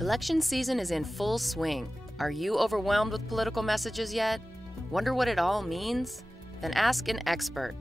Election season is in full swing. Are you overwhelmed with political messages yet? Wonder what it all means? Then ask an expert.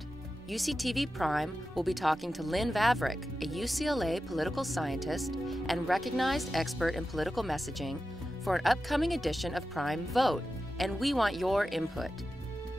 UCTV Prime will be talking to Lynn Vavreck, a UCLA political scientist and recognized expert in political messaging, for an upcoming edition of Prime Vote, and we want your input.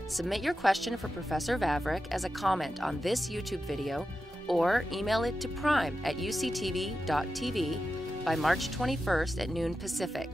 Submit your question for Professor Vavreck as a comment on this YouTube video or email it to prime at uctv.tv by March 21st at noon Pacific.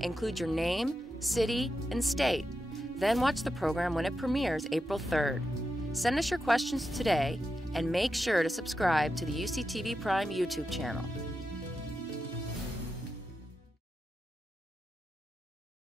Include your name, city, and state. Then watch the program when it premieres April 3rd. Send us your questions today and make sure to subscribe to the UCTV Prime YouTube channel.